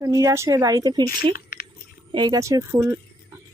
তো নিরাশ হয়ে বাড়িতে ফিরছি। এই গাছের ফুল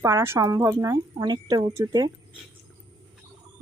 পাড়া সম্ভব নয় অনেকটা উঁচুতে।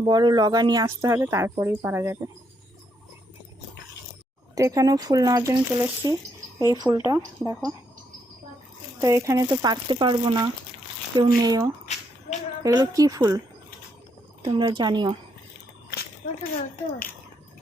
বড় লগা নিয়ে আসতে হবে তারপরেই পারা যাবে। তো এখানেও ফুল নেওয়ার জন্য চলে এসেছি এই ফুলটা দেখো। তো এখানে তো পারতে পারব না কেউ নেইও। এগুলো কি ফুল? তোমরা জানিও। নাও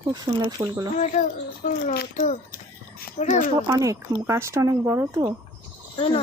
খুব সুন্দর ফুলগুলো। অনেক। গাছটা অনেক বড় তো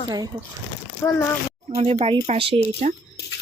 যাই হোক। আমাদের বাড়ির পাশে এটা।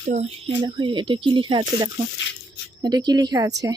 তো দেখো এটা কি লেখা আছে দেখো। এটা কি লেখা আছে?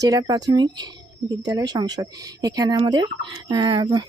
জেলা প্রাথমিক বিদ্যালয় সংসদ। এখানে আমাদের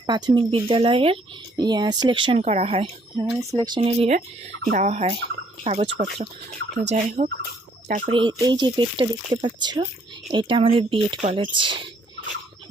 প্রাথমিক বিদ্যালয়ের সিলেকশন করা হয়। সিলেকশনের ইয়ে দেওয়া হয় কাগজপত্র। তো যাই হোক তারপরে এই- এই যে গেটটা দেখতে পাচ্ছ এটা আমাদের বিএড কলেজ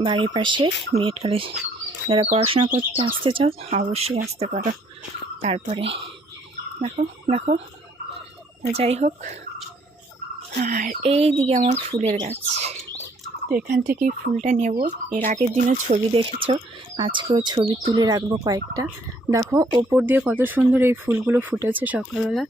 বাড়ির পাশে বিএড কলেজ যারা পড়াশোনা করতে আসতে চাও, অবশ্যই আসতে পারো। তারপরে দেখো দেখো। যাই হোক, আর এই দিকে আমার ফুলের গাছ। তো এখান থেকেই ফুলটা নেব। এর আগের দিনও ছবি দেখেছ, আজকেও ছবি তুলে রাখব কয়েকটা। দেখো, ওপর দিয়ে কত সুন্দর এই ফুলগুলো ফুটেছে সকালবেলা।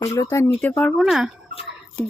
এগুলো তো আর নিতে পারব না,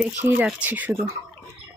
দেখেই রাখছি শুধু।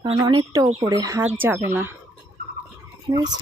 কারণ অনেকটা ওপরে, হাত যাবে না। বুঝেছ?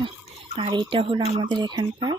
আর এটা হলো আমাদের এখানকার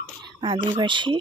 আদিবাসী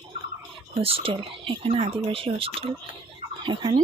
হোস্টেল। এখানে আদিবাসী হোস্টেল এখানে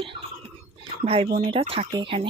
ভাই বোনেরা থাকে এখানে।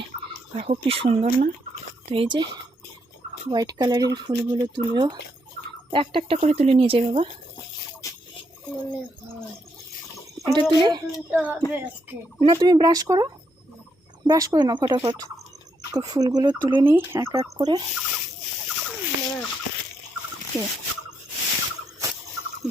দেখো কি সুন্দর না? তো এই যে হোয়াইট কালারের ফুলগুলো তুলেও একটা একটা করে তুলে নিয়ে যাই বাবা। এটা তুলে? না তুমি ব্রাশ করো। ব্রাশ করে নাও ফটাফট। তো ফুলগুলো তুলে নিই এক এক করে। কি?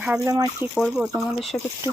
ভাবলাম আর কি করব, তোমাদের সাথে একটু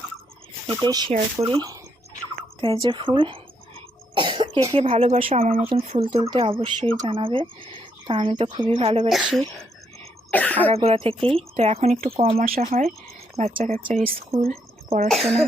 এটাই শেয়ার করি। তাই যে ফুল, কে কে ভালোবাসো আমার মতন ফুল তুলতে অবশ্যই জানাবে। তা আমি তো খুবই ভালোবাসি আগাগোড়া থেকেই। তো এখন একটু কম আসা হয় বাচ্চা কাচ্চার স্কুল, পড়াশোনা,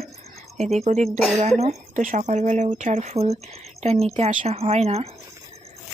এদিক ওদিক দৌড়ানো। তো সকালবেলা উঠে আর ফুলটা নিতে আসা হয় না।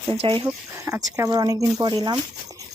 তো যাই হোক, আজকে আবার অনেক দিন পর এলাম।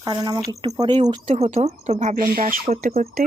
কারণ আমাকে একটু পরেই উঠতে হতো, তো ভাবলাম ব্রাশ করতে করতে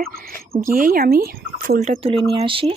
গিয়েই আমি ফুলটা তুলে নিয়ে আসি।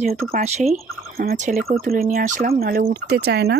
যেহেতু পাশেই আমার ছেলেকেও তুলে নিয়ে আসলাম, নাহলে উঠতে চায় না।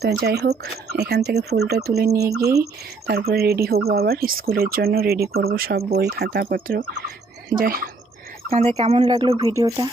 তো যাই হোক, এখান থেকে ফুলটা তুলে নিয়ে গিয়েই তারপরে রেডি হব আবার। স্কুলের জন্য রেডি করব সব বই, খাতাপত্র। যাই, তোমাদের কেমন লাগল ভিডিওটা?